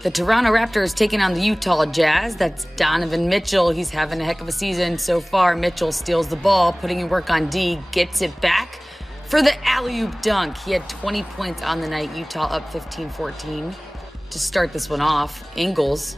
The Toronto Raptors taking on the Utah Jazz. That's Donovan Mitchell. He's having a heck of a season so far. Mitchell steals the ball, putting in work on D, gets it back for the alley oop dunk. He had 20 points on the night. Utah up 15 14. To start this one off, Ingles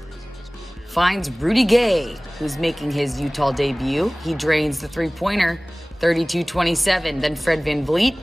finds Rudy Gay, who's making his Utah debut. He drains the three pointer 32 27. Then Fred Van VanVleet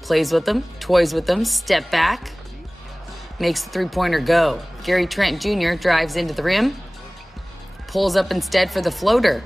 plays with them, toys with them, step back, makes the three pointer go. Gary Trent Jr. drives into the rim, pulls up instead for the floater.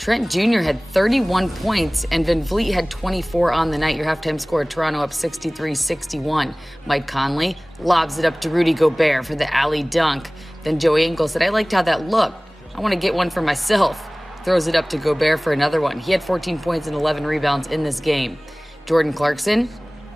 Trent Jr. had 31 points and VanVleet had 24 on the night. Your halftime score, Toronto up 63 61. Mike Conley lobs it up to Rudy Gobert for the alley dunk. Then Joey Ingles said, I liked how that looked. I want to get one for myself. Throws it up to Gobert for another one. He had 14 points and 11 rebounds in this game. Jordan Clarkson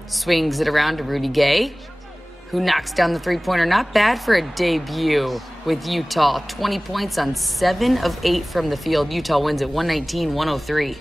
swings it around to Rudy Gay who knocks down the three pointer. Not bad for a debut with Utah. 20 points on seven of eight from the field. Utah wins at 119 103.